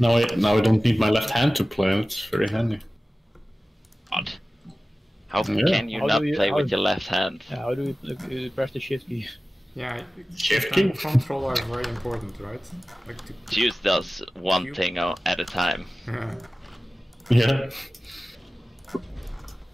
Now I now I don't need my left hand to play. It's very handy. God. How Yeah. can you How not do you- play how- with your left hand? Yeah, how do you, uh, you press the shift key? Yeah, Shift key? controller is very important, right? Like to, Juice does one You- thing at a time. uh, Yeah.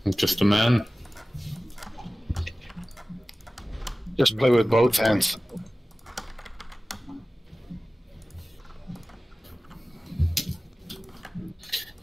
I'm just a man. Just play with both hands.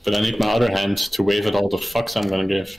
But I need my other hand to wave at all the fucks I'm gonna give.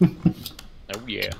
Oh yeah.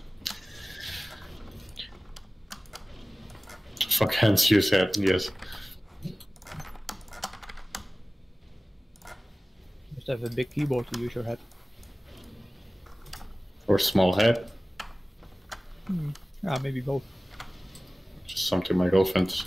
Fuck hands use head, yes. Just have a big keyboard to use your head. Or small head. Yeah, maybe both. Just something my girlfriend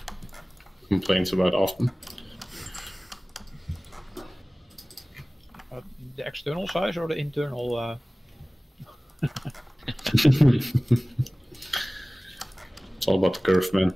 complains about often. The external size or the internal? Uh... It's all about the curve, man.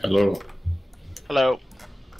Hello. Hello.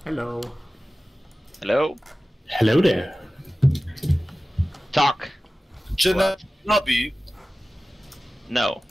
hello. Hello. Hello there. Talk. Janabi. No.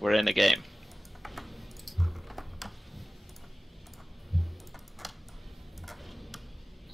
We're in a game.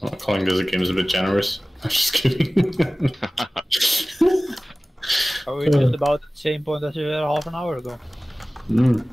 Well, calling this a game is a bit generous. I'm just kidding. Are we just about the same point as we were half an hour ago? Mm.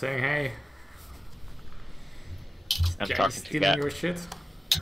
Saying hey? I'm Jack talking to stealing your shit?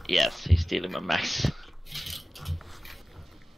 Yes, he's stealing my max.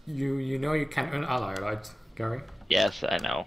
You you know you can earn ally, right, Gary? yes, I know.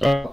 Uh,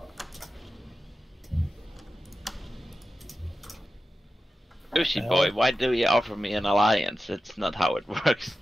Sushi boy, why do you offer me an alliance? That's not how it works.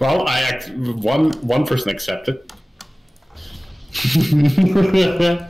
well, I act- one one person accepted.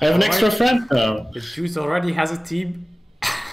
I have an extra friend now. The Juice already has a team.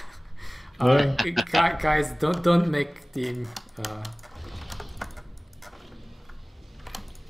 uh, guys, don't don't make team. Uh,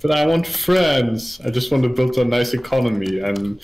But I want friends. I just want to build a nice economy and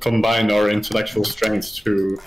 combine our intellectual strengths to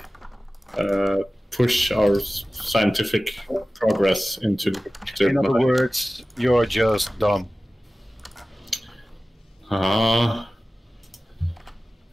uh, push our scientific progress into. the In other words, you're just dumb. Ah,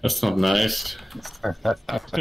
that's not nice.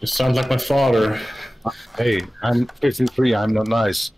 You sound like my father. Hey, I'm 53. I'm not nice.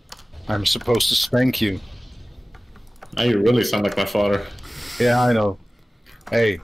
I'm supposed to spank you. Now you really sound like my father. Yeah, I know. Hey,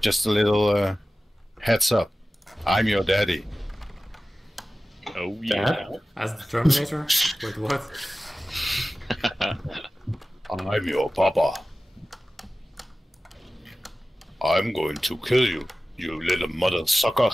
just a little uh, heads up. I'm your daddy. Oh Dad? as the Terminator. Wait, what? I'm your papa. I'm going to kill you, you little mother sucker.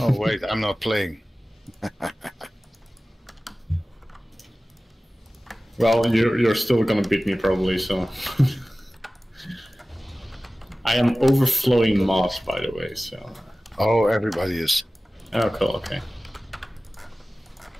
oh wait, I'm not playing. Well, you're, you're still gonna beat me probably, so. I am overflowing moss, by the way, so. Oh, everybody is. Oh, cool, okay.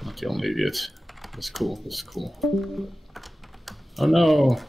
Not the only idiot. That's cool, that's cool. Oh no!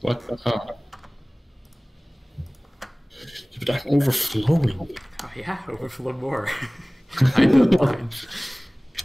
What the? Oh. But I'm overflowing. Oh yeah, overflow more. I don't mind.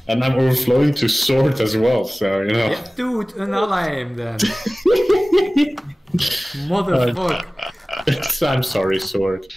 And I'm overflowing to sword as well, so, you know. Yeah, dude, unally him then. Motherfucker. I'm sorry, sword.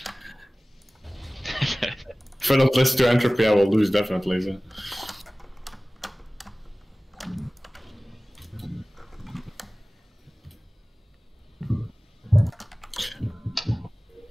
If I don't listen to entropy, I will lose definitely. So.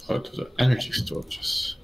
Oh, of the energy storages.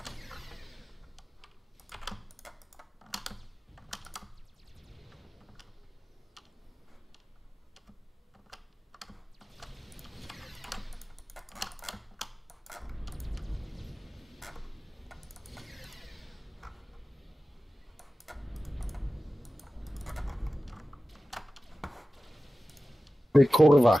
Big curva.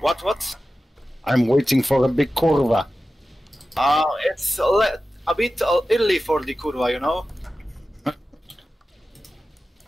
What? What? I'm waiting for a big curva. Uh, it's a, le- a bit uh, early for the curva, you know.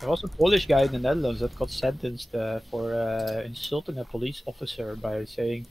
There was a Polish guy in the Netherlands that got sentenced uh, for uh, insulting a police officer by saying,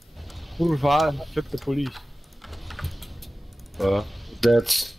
Kurva, and fuck the police. Uh, that's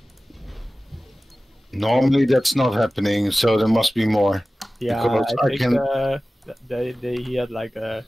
normally that's not happening, so there must be more. Yeah, Because I I think can- uh, th- they, they, he had like a,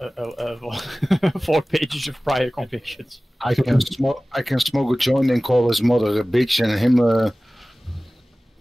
a, a, a four pages of prior convictions. I can smoke. I can smoke a joint and call his mother a bitch and him a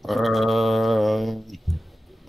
uh,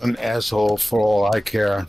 an asshole for all I care,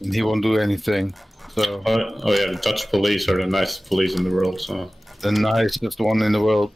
and he won't do anything. So Oh, oh yeah, the Dutch police are the nicest police in the world. So the nicest one in the world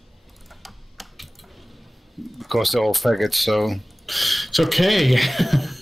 because they're all faggots. So it's okay.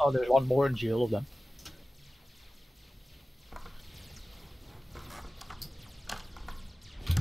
Oh, there's one more in jail of them.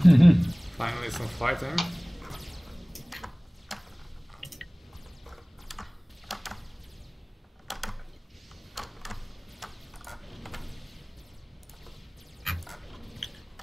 Finally some fighting.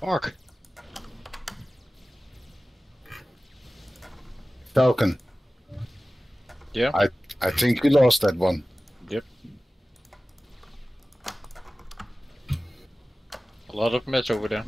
Mark. Falcon, Yeah. I I think we lost that one. Yep. A lot of mess over there.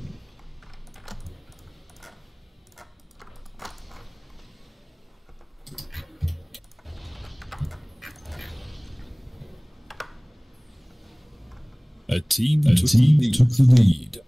A team, a took, team the took the lead.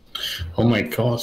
oh my god.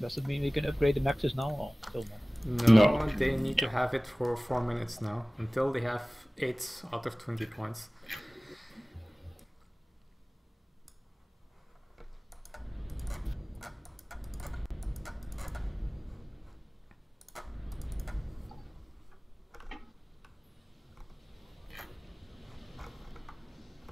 Does it mean we can upgrade the Mexes now or still not? No, No. they need to have it for 4 minutes now, until they have 8 out of 20 points.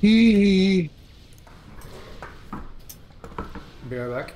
Be right back.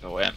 Go in.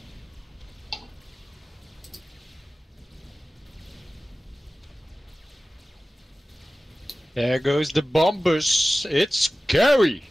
There goes the bombers. It's scary.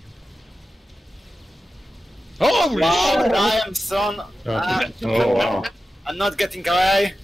Oh, Wow, I am son. Uh, Oh wow. I'm not getting away.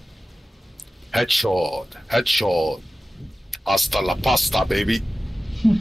Headshot. Headshot. Hasta la pasta, baby.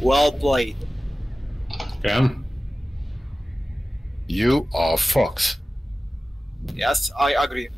Well played. Damn. You are fucked. Yes, I agree.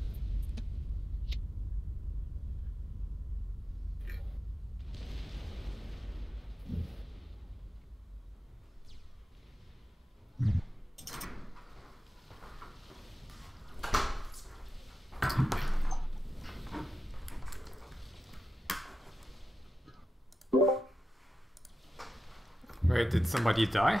Wait, did somebody die?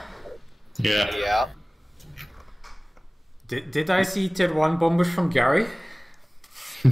Yeah. Yeah. Did, did I see tier 1 bombers from Gary?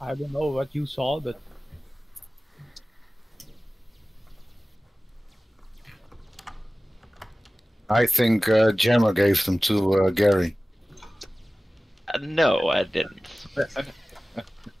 I don't know what you saw, but I think uh, Gemma gave them to uh, Gary. Uh, no, I didn't.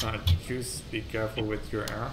Uh, Juice, be careful with your air.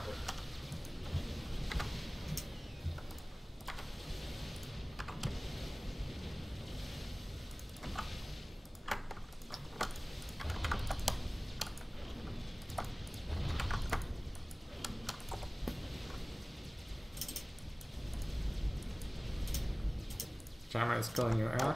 Jammer is killing your air.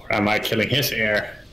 Or am I killing his air?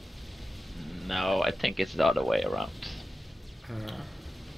No, I think it's the other way around. Uh,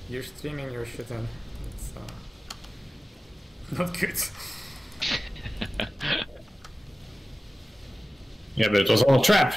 you're streaming your shit in. It's uh, not good. Yeah, but it was all a trap.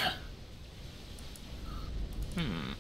Hmm.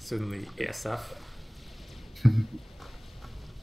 Suddenly ASF.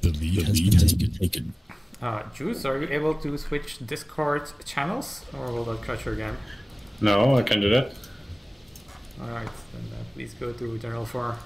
The lead has been taken. Uh, Juice, are you able to switch Discord channels, or will that cut your game? No, I can do that. Alright, then uh, please go to General 4.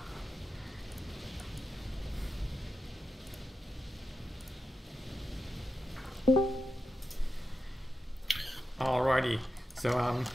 Alrighty, so um,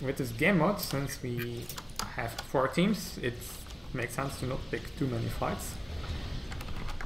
with this game mode, since we have four teams, it makes sense to not pick too many fights.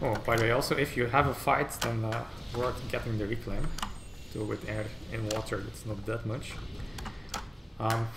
Oh, by the way, also if you have a fight, then uh, worth getting the reclaim. So with air and water, it's not that much. Um,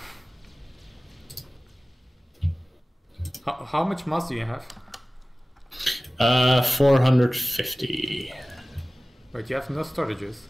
how, how much mass do you have? Uh, 450. But you have no storages.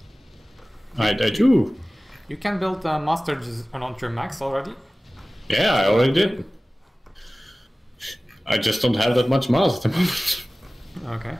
I, I do. You can build uh, mass storages on your mex already. Yeah, I already did. I just don't have that much mass at the moment. Okay.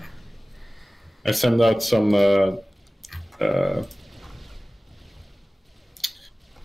I send out some uh, uh,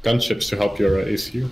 gunships to help your uh, ACU.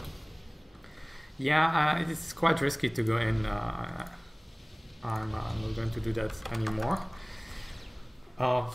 Yeah, uh, it is quite risky to go in. Uh, I'm uh, not going to do that anymore. Uh,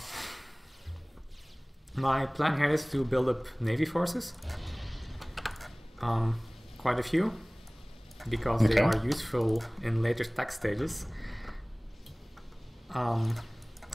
my plan here is to build up navy forces. Um, quite a few, because they are useful in later tech stages. Um,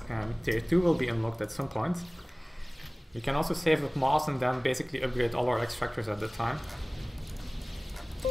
and tier 2 will be unlocked at some point. We can also save up mass and then basically upgrade all our extractors at the time. So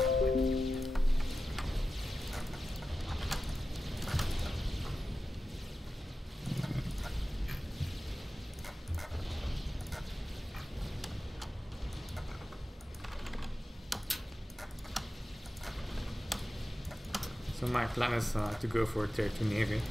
my plan is uh, to go for tier 2 navy.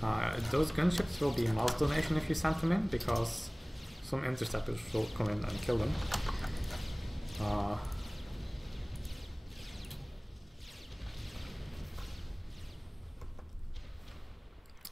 Uh, those gunships will be mass donation if you send them in, because some interceptors will come in and kill them. Uh,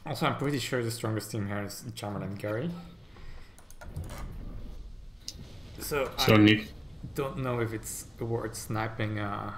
also, I'm pretty sure the strongest team here is Jammer and Gary. So, So I neat. don't know if it's worth sniping uh,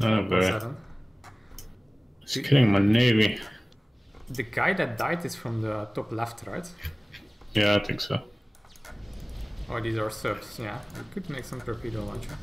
Oh boy. 7. He's killing my navy. The guy that died is from the top left, right? Yeah, I think so. Oh, these are subs, yeah. You could make some torpedo launcher.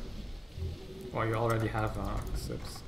Oh, you already have uh, subs.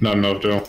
Not enough though.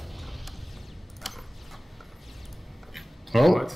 Oh, What?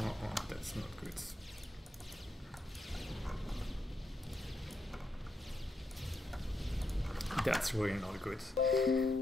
Oh, oh, that's not good. That's really not good.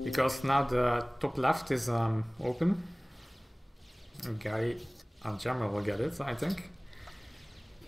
Because now the top left is um, open. A guy on Jammer will get it, I think.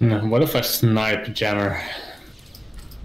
no, what if I snipe Jammer?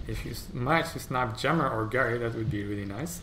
If you manage to snap Jammer or Gary, that would be really nice.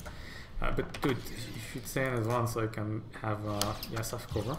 Uh, but dude, you should say in advance so I can have uh, ASF cover.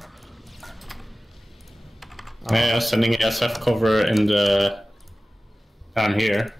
Uh, Yeah, sending SF cover in the down here.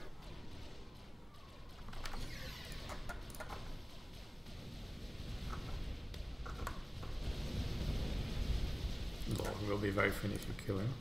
Well, it will be if you kill him.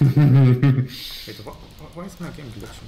Wait, wh- wh- why is my game glitching?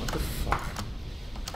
What the fuck?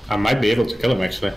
I might be able to kill him actually.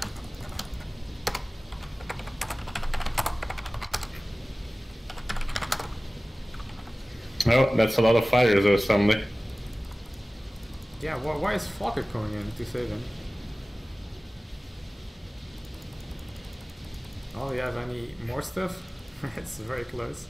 Oh, that's a lot of fires or something. Yeah, wh- why is Flocker coming in to save him? Oh, you have any more stuff? it's very close.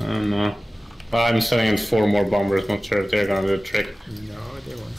I don't know. Well, I'm sending in four more bombers, not sure if they're gonna do the trick. No, they won't.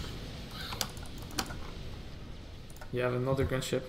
You have another gunship.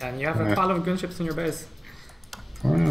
And you have a pile of gunships in your base. Oh, yeah.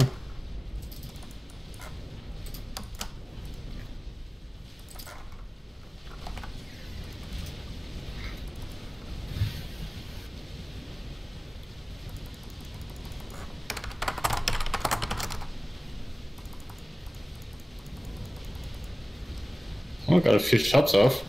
Oh, got a few shots off.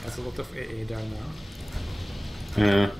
There's a lot of AA there now. Yeah.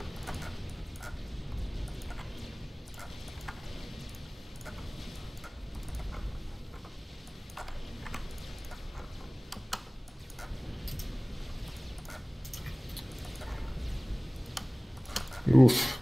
Oof.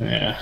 Yeah.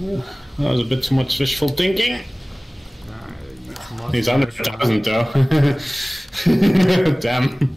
Uh, That was a bit too much wishful thinking. He's under a thousand though. Damn.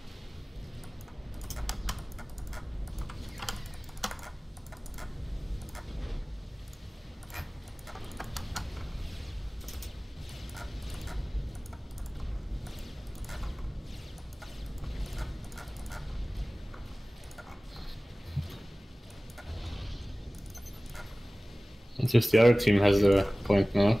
Just the other team has the point now.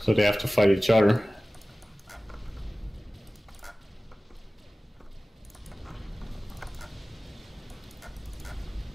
So they have to fight each other.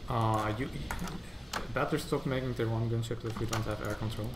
Uh, you, better stop making the one gunship if we don't have air control.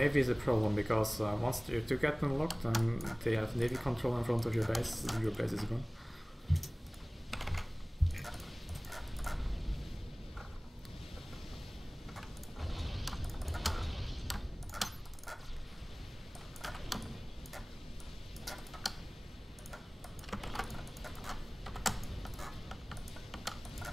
Navy is a problem because uh, once you two get unlocked and they have navy control in front of your base, your base is gone.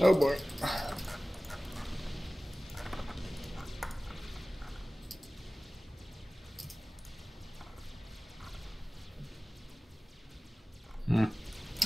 Oh boy.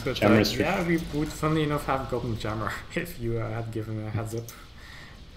But uh, yeah, we would funnily enough have gotten Jammer if you uh, had given a heads up.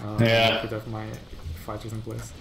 Uh, Yeah. I could have my fighters in place.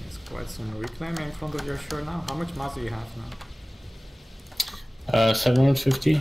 There's quite some reclaiming in front of your shore now. How much mass do you have now? Uh, 750.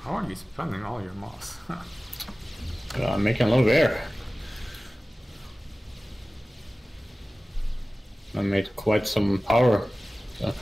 How are you spending all your mass? Uh, I'm making a lot of air. I made quite some power. So.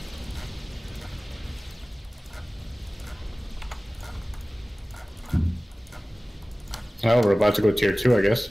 Well, we're about to go tier 2, I guess.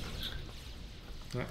yeah.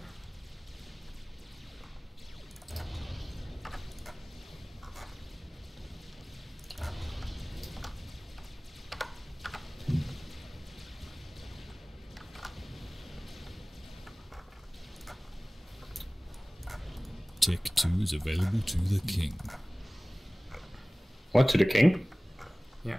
Tech 2 is available to the king. What, to the king? Yeah.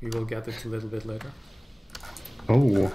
We will get it a little bit later. Oh.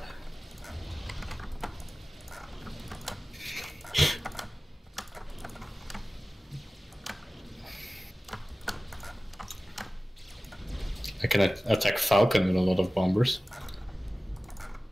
I can attack Falcon with a lot of bombers.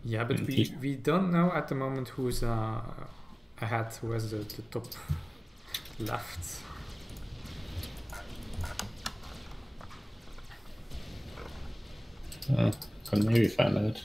Yeah, but we, we don't know at the moment who's uh, ahead, who has the, the top left. Uh, can maybe find out.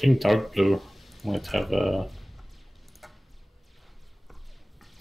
Think Dark Blue might have uh,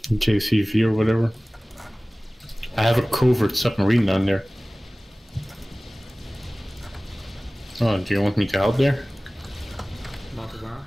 a JCV or whatever. I have a covert submarine down there. Oh, do you want me to help there? Not aware.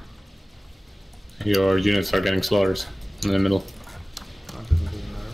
Your units are getting slaughtered in the middle. That doesn't really matter.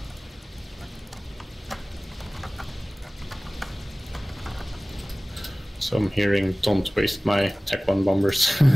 So I'm hearing don't waste my Tech 1 bombers.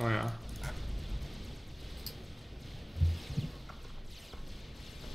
Oh yeah.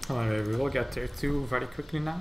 Anyway, we will get there too very quickly now.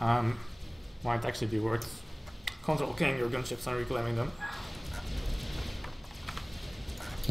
Um, might actually be worth controlling your gunships and reclaiming them.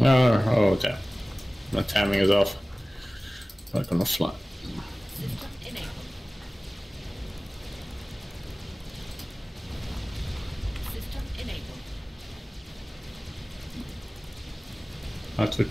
oh, oh, damn. My timing is off. Not gonna fly. That's what,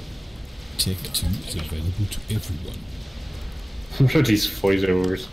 Tech 2 is available to everyone. what are these voiceovers?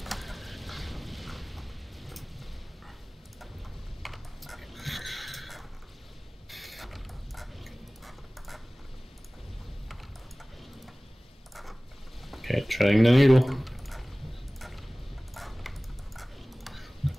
Okay, treading the needle.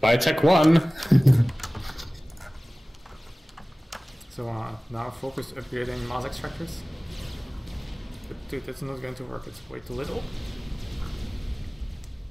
Buy Tech 1! So uh, now focus upgrading mass extractors. Dude, that's not going to work. It's way too little.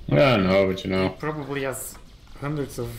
yeah, no, but you know. Probably has hundreds of,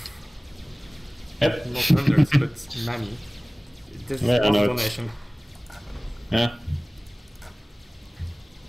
Yep. not hundreds, but many. This is Yeah, I one donation. Yeah.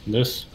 This.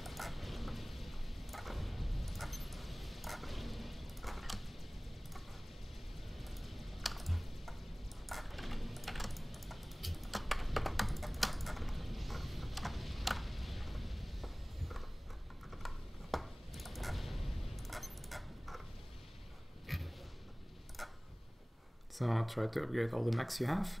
So I'll try to upgrade all the mechs you have.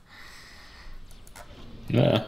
Yeah.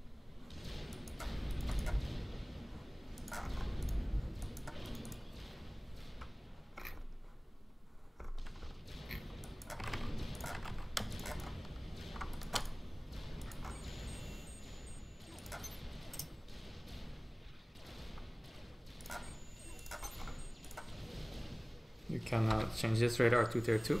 You can uh, change this radar to tier 2.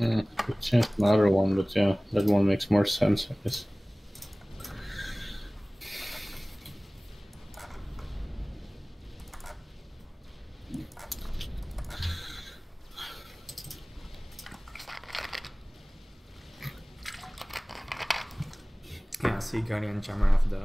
Yeah, could change the other one, but yeah, that one makes more sense, I guess. Yeah, see Guardian Jammer have the,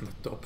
the top.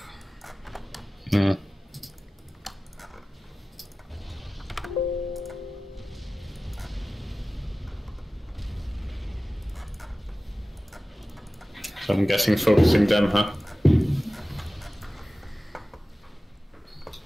Guessing focusing them, huh?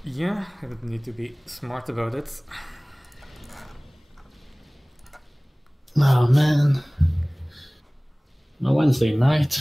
Yeah, I would need to be smart about it. Oh man. A Wednesday night.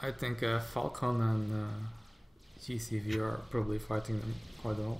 I think uh, Falcon and uh, GCV are probably fighting them quite well.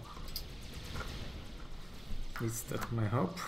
At least that's my hope.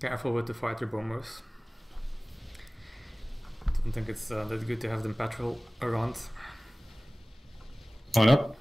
Careful with the fighter bombers. Don't think it's uh, that good to have them patrol around. Why not?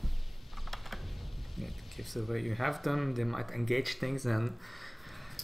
It gives away you have them, they might engage things and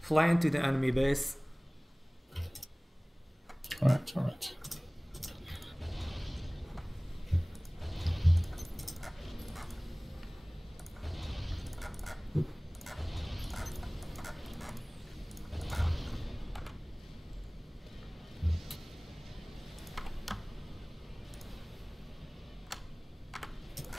fly into the enemy base. Alright, alright.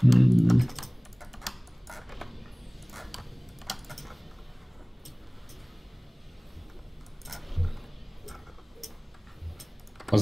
Hmm.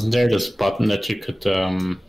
Wasn't there this button that you could um,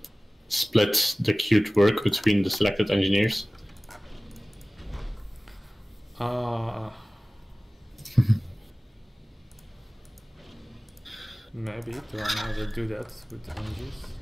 split the queued work between the selected engineers? Uh, maybe, do I know how to do that with the energies?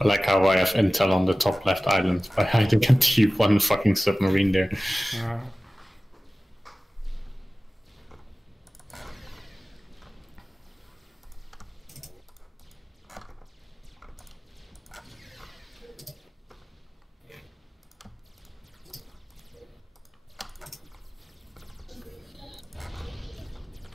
I like how I have intel on the top left island by hiding a T1 fucking submarine there. Uh,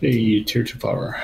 Hey, tier two power.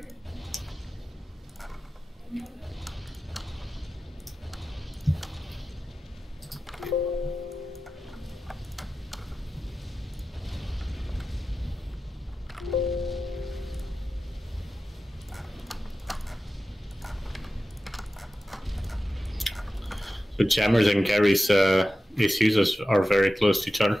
Jammers and Gary's uh, users are very close to each other.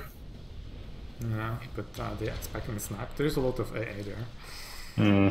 Yeah, but uh, they're expecting a snap. There's a lot of AA there. Hmm.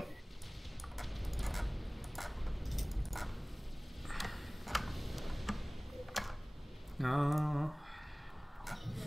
Uh,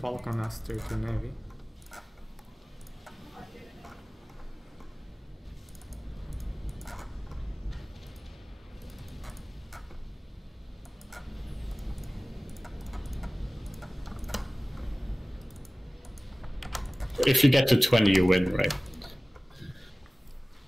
Falcon has tier 2 Navy. If you get to 20, you win, right?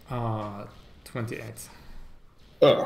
Uh, 28. Oh.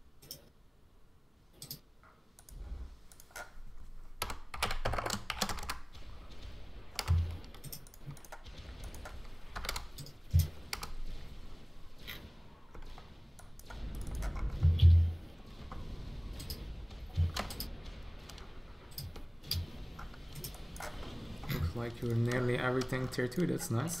Like you're nearly everything tier 2, that's nice.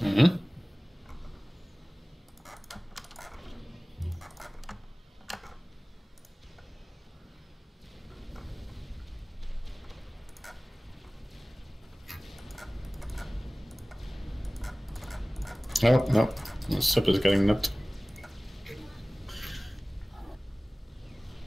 hmm Oh, no. The sip is getting nipped.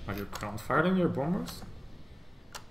Are you ground firing your bombers?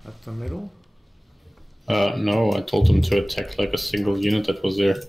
At the middle? Uh, no, I told them to attack like a single unit that was there.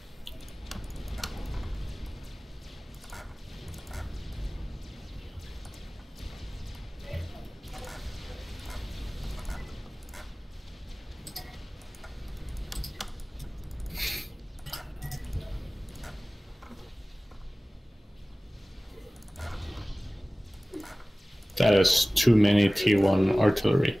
That is too many T1 artillery.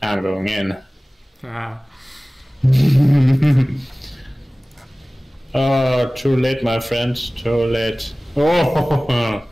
I'm going in. Ah, Oh, too late, my friends. Too late. Oh,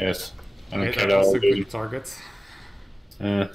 yes. I'm okay, gonna that was a good target. Uh.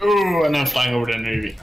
Oh, and I'm flying over the navy.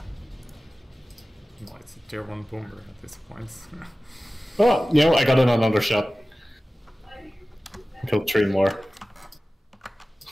Well, it's a tier 1 bomber at this point. Oh, you know, I got another shot. Killed three more.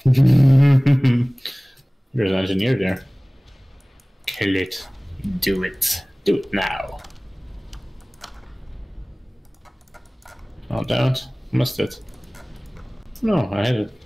There's an engineer there. Kill it. Do it. Do it now. Oh, damn it. Missed it. No, I hit it.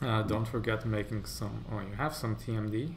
Uh, don't forget making some. Oh, you have some TMD.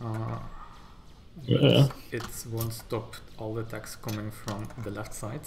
Uh, Yeah. it won't stop all the attacks coming from the left side.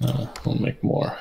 Uh, we'll make more.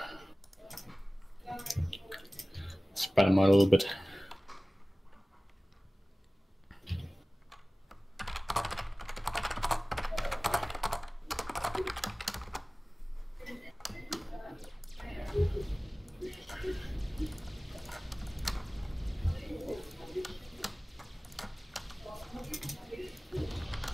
Spread them out a little bit.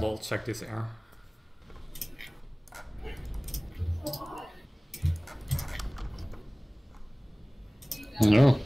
Wall check this air. No.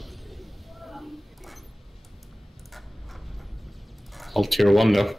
All tier one though.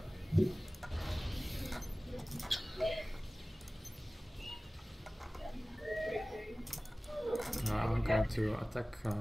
Uh, I'm going to attack uh,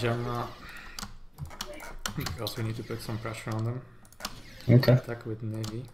Gemma because we need to put some pressure on them. Okay. Attack with Navy.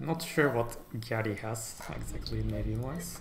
Not sure what Gary has exactly Navy wise.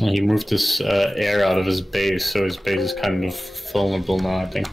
Well, He moved his uh, air out of his base, so his base is kind of vulnerable now, I think.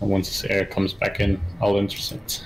And once his air comes back in, I'll intercept.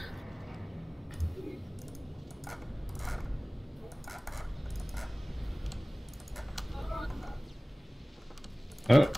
Oh.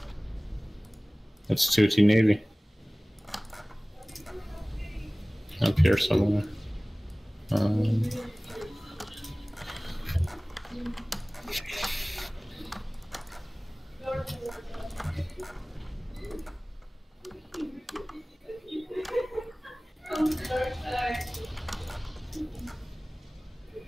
That's 2T Navy. Up here somewhere. Um,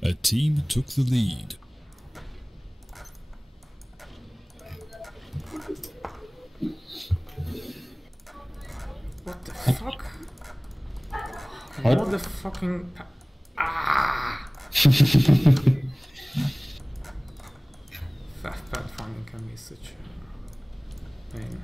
A team took the lead. What the fuck? What? What the fucking... Ah! Fast pathfinding can be such a pain.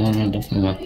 No, no, definitely not.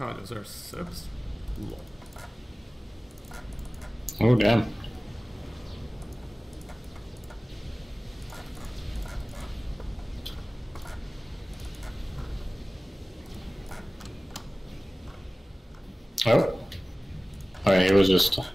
Oh, those are subs? Lol. Oh, damn. Oh. Alright, it was just.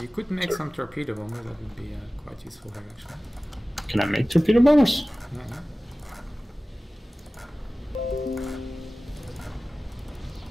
You could make some torpedo bomber, that would be uh, quite useful here actually. Can I make torpedo bombers? Yeah.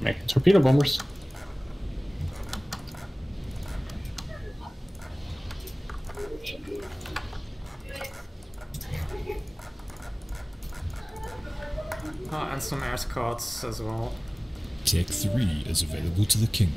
Making torpedo bombers. Oh, and some air scouts as well. Tech 3 is available to the king.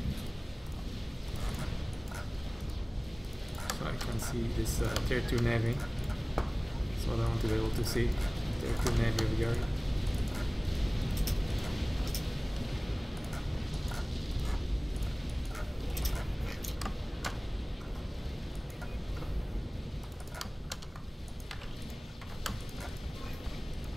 So I can see this uh, tier 2 navy. What I want to be able to see. Tier 2 navy of Gary.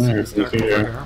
Here's Start the over here.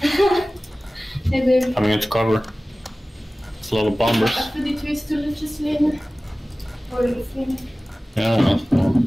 here. Hey Coming into cover. It's a lot of bombers. even die twee stoeltjes lenen. Voor. Yeah, I don't know.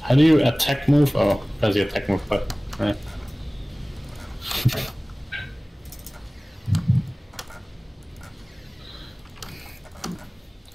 How do you attack move? Oh, press the attack move button. Right.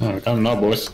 oh, come now, boys.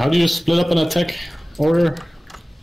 How do you split up an attack order?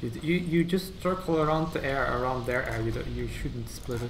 You, you, you just circle around the air, around their air. You, you shouldn't split it.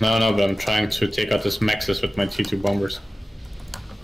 No, no, but I'm trying to take out this Mexes with my T2 bombers.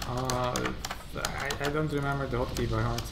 Uh, I, I don't remember the hotkey by heart.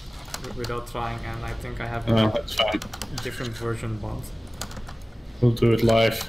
without trying, and I think I have a No, fine. different version bond. We'll do it live.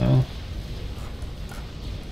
Oh.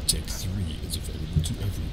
Tech 3 is available to everyone.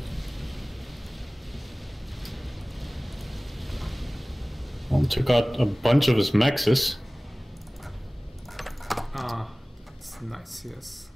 Out a bunch of his Mexes. Ah, it's nice, yes.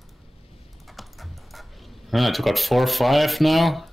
Ah, I took out four or five now.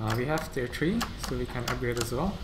Uh, we have tier 3, so we can upgrade as well.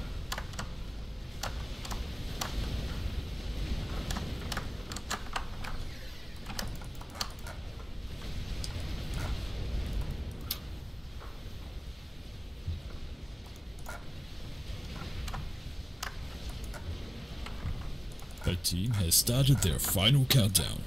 Team has started their final countdown.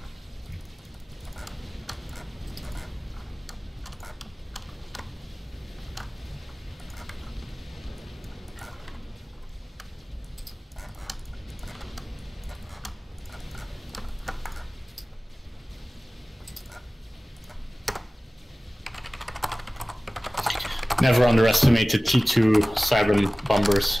Never underestimate the T2 Cybran bombers.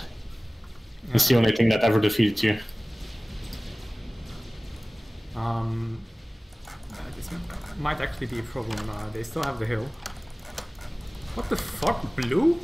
It's the only thing that ever defeated you. Um, this might actually be a problem. Uh, they still have the hill. What the fuck? Blue?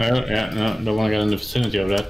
Oh, yeah, no, don't want to get in the vicinity of that.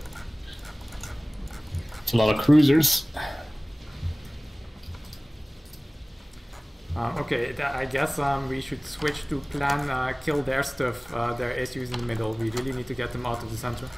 It's a lot of cruisers. Uh, okay, th- I guess um, we should switch to plan uh, kill their stuff, uh, their issues in the middle. We really need to get them out of the center.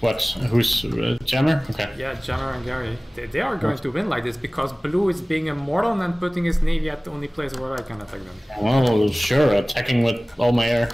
What? Who's uh, Jammer? Okay. Yeah, Jammer and Gary. They, they are going to win like this because Blue is being immortal and putting his navy at the only place where I can attack them. Well, sure, attacking with all my air.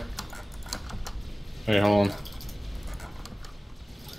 Wait, hold on.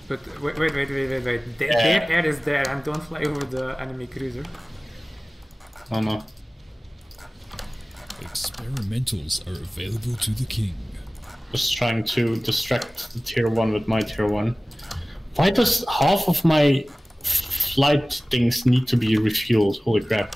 But wait, wait, wait, wait, wait, wait. They, Yeah. Their air is there and don't fly over the enemy cruiser. Oh no. Experimentals are available to the king. Just trying to distract the tier 1 with my tier 1. Why does half of my flight things need to be refueled? Holy crap.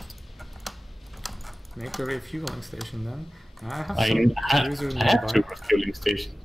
Make a refueling station then. I have I, some ha- cruisers I have two refueling stations.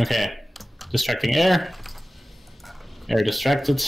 Okay. Distracting air. Air distracted.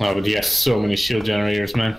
Oh, but he has so many shield generators, man.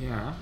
Yeah.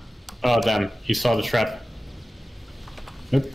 Oh, damn. He saw the trap. Nope.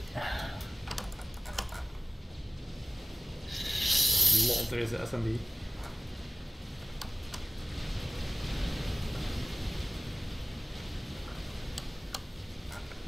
Lol, there is a SMD.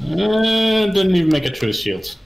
Uh, didn't even make it through the shields.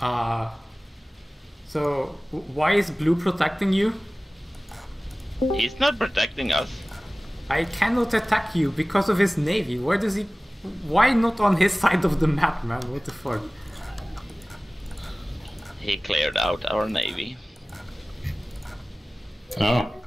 Uh, so, why is Blue protecting you? He's not protecting us. I cannot attack you because of his navy. Where does he... Why not on his side of the map, man? What the fuck? He cleared out our navy. Oh.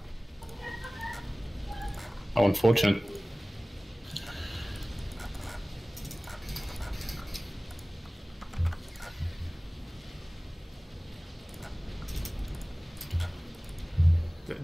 How unfortunate.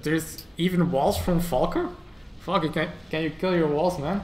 There's even walls from Falker? Fuck, can, can you kill your walls, man?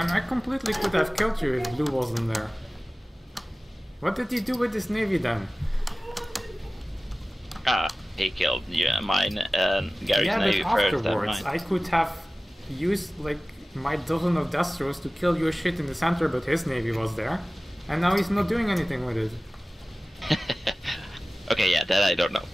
Man, I completely could have killed you if blue wasn't there. What did he do with his navy then? Ah, he killed yeah, mine and Gary's yeah, but navy first and afterwards. I could have used like my dozen of Destros to kill your shit in the center, but his navy was there, and now he's not doing anything with it. Okay, yeah, that I don't know.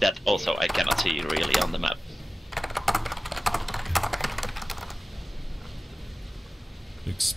That also I cannot see really on the map.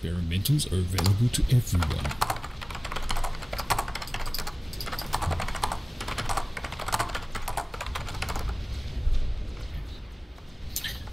Experimentals are available to everyone.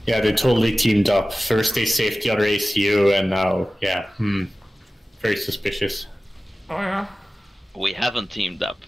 Yeah, they totally teamed up. First they saved the other ACU, and now, yeah, hmm, very suspicious. Oh yeah. We haven't teamed up,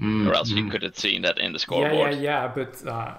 Mm, or else you mm. could have seen that in the Yeah, scoreboard. yeah, yeah, but uh,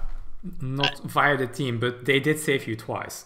not via the team, but they did save you twice.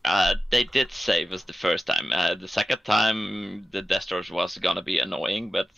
Uh, they did save us the first time. Uh, the second time, the Destros was gonna be annoying, but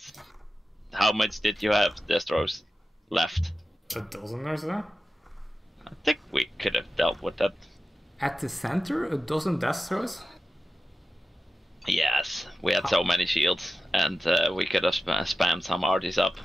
how much did you have Destros left? A dozen or so? I think we could have dealt with that. At the center, a dozen Destros? Yes, we had so many shields, and uh, we could have sp- spammed some arties up.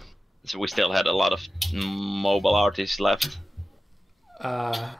So we still had a lot of mobile arties left. Uh,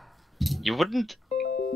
You wouldn't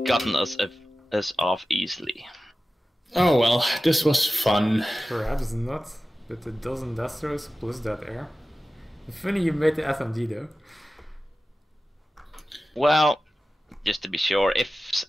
gotten us if, us off easily. Oh well, this was fun. perhaps not, but a dozen Destros plus that air. Funny you made the SMD though. Well, just to be sure, if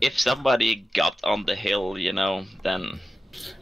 if somebody got on the hill, you know, then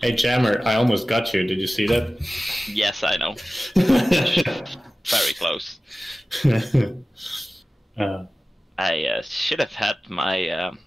Hey Jammer, I almost got you. Did you see that? yes, I know, very close. uh, I uh, should have had my um,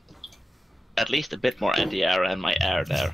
at least a bit more anti-air and my air there.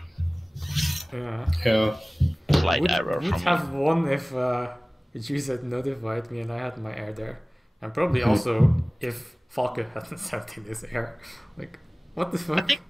Yeah. yeah. Slight would, error would from me. have won if uh, Juice had notified me and I had my air there. And probably Mm-hmm. also if Falke hadn't sent in his air. Like, what the fuck? I think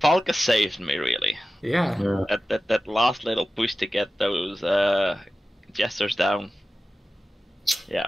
Falca saved me really. Yeah. That, that that last little push to get those uh, gestures down. Yeah.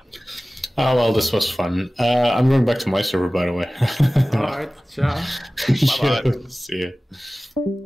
Oh well, this was fun. Uh, I'm going back to my server, by the way. Alright, ciao. Yeah, See ya.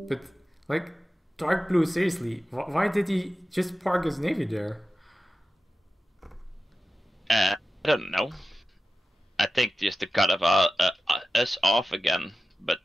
But, like, Dark Blue, seriously, wh- why did he just park his navy there? Uh, I don't know. I think just to cut of, uh, uh, uh, us off again, but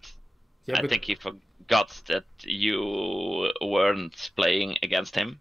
Yeah, I think he forgot that you weren't playing against him.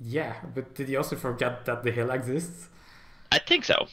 Yeah, but did he also forget that the hill exists? I think so.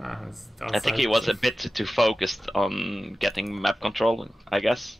Ah, I think he was a bit too focused on getting map control. I guess.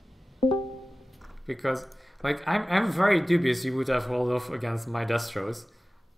because like I'm I'm very dubious you would have rolled off against my Destros,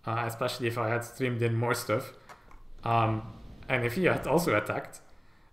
uh, especially if I had streamed in more stuff, um, and if he had also attacked.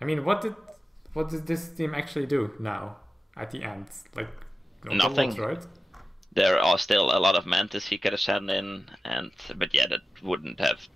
I mean, what did what did this team actually do now at the end? Like no Nothing. right? There are still a lot of mantis he could have sent in, and but yeah, that wouldn't have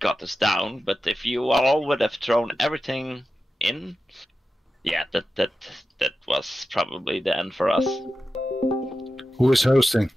got us down. But if you all would have thrown everything in, yeah, that that that was probably the end for us. Who is hosting?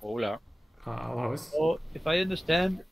Hola. Uh, almost. So, if I understand,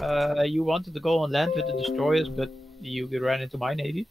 uh, you wanted to go on land with the destroyers, but you ran into my navy.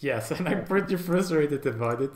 Yes, and I'm pretty frustrated about it.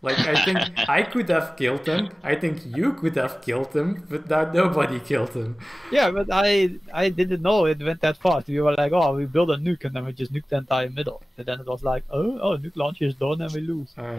Like I think I could have killed him. I think you could have killed him, but now nobody killed him. Yeah, but I I didn't know it went that fast. We were like, oh, we build a nuke and then we just nuke the entire middle. And then it was like, oh, oh, nuke launch is done and we lose. Uh,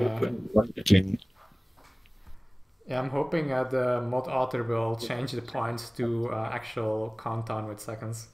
yeah, I'm hoping uh, the mod author will change the points to uh, actual countdown with seconds.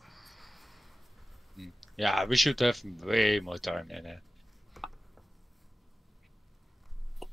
Yeah, we should have way more time than that.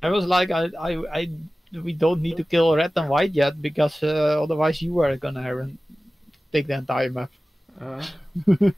I was like, I, I, I, we don't need to kill red and white yet because uh, otherwise you were gonna take the entire map. Uh,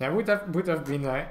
yeah, would have would have been an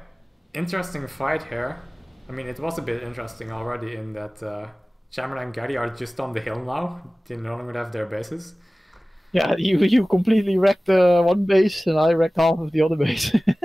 interesting fight here. I mean, it was a bit interesting already in that uh, and Gary are just on the hill now. They no longer have their bases. Yeah, you you completely wrecked uh, one base and I wrecked half of the other base.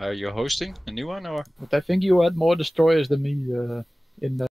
Are you hosting a new one or? but I think you had more destroyers than me uh, in the